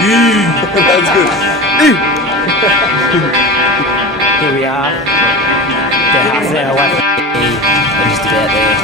That's good. Here we are. The house there, away from just about there.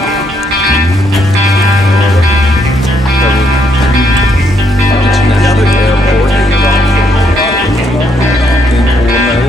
International airport. Then we'll know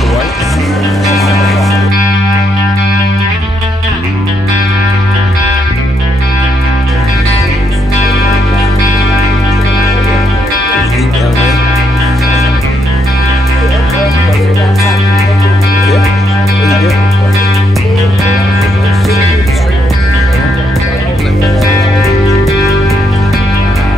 to wait.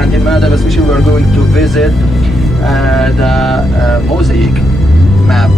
and in Madaba, especially we are going to visit uh, the uh, mosaic map.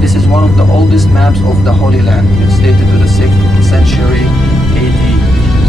This is one of the oldest maps of the Holy Land. It's dated to the 6th century AD.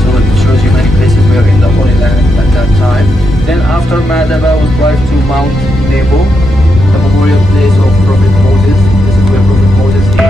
So it shows you many places we are in the Holy Land at that time. Then after Madaba, we'll drive to Mount Nebo, the memorial place of Prophet Moses. This is where Prophet Moses came.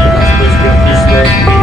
The last place where he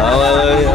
Hallelujah.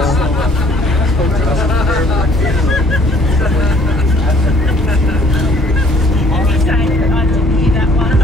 I didn't hear that one.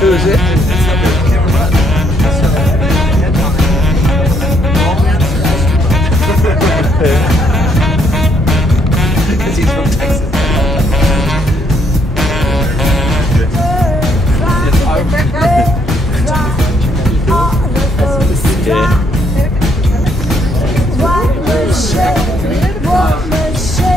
Who is it?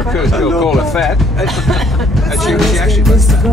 A Well, could still call her fat. And she, she actually was fat.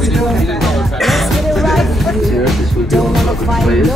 We didn't call her fat. This will be all over the place.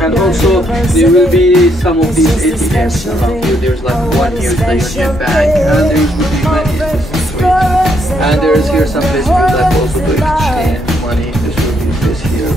And also, there will be some of these ATMs around you. There's like one here, the Union Bank, and there will be many assistance ways. And there's here some place you like also to exchange money. This will be this here.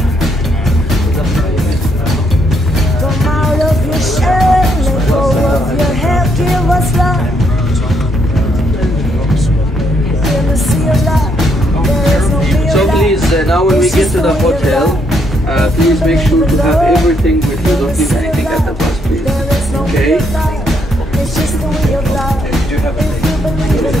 Love. If you believe in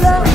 love,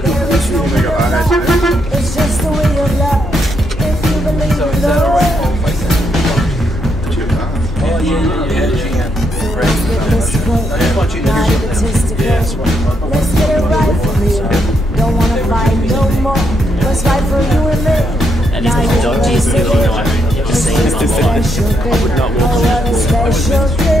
me? And he's not dodgy, he's really not. You've just seen him online. I would not walk Oh, what a special day.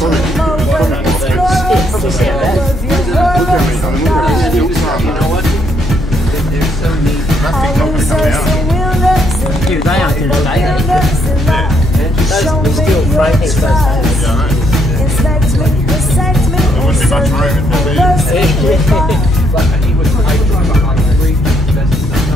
More explorers, You know what? They- They're so neat. Dude, they aren't gonna there. Show Those me still he would, I would best is not-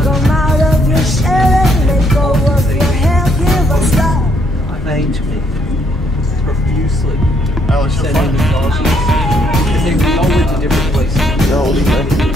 Come out of your shell Thanked me profusely. Alex, you're Sending fine. Because they all went to different places. No,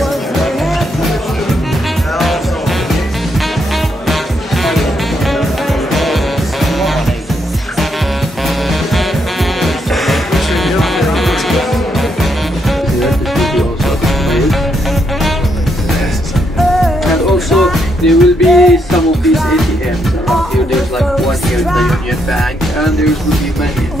like one here in the Union Bank, and there will be many in.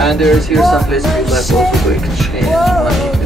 And there's here some place we like also to exchange money.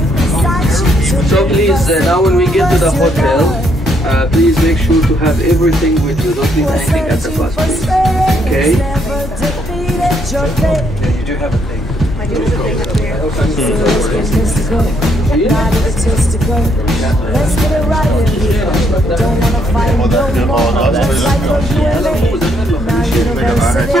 Let's get it right here. Don't wanna fight no more. Let's fight for women. Now university,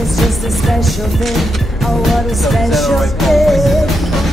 it's just a special thing. Oh, what a special thing.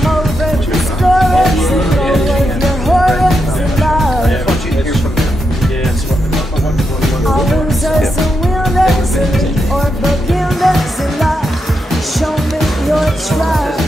Over, explore us, and your horrors and love. You. All losers and winners, elite or life. Show me your trust.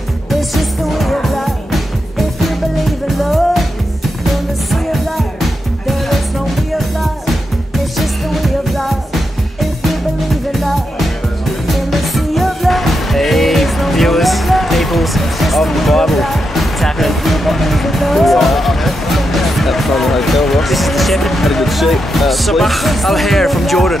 Uh, sleep. Sabah Al Hair from Jordan.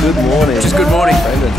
Good morning. Just good morning. Brendan.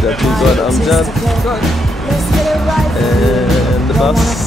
Good afternoon, I'm John. And the bus.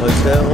Hotel.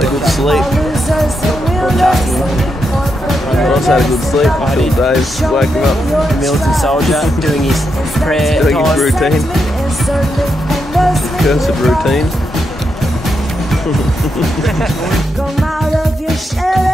Had a good sleep. All losers and winners. I also had a good sleep until Dave woke him up. Militant soldier doing his prayer Doing his time. routine. Cursed routine. Come out of your shell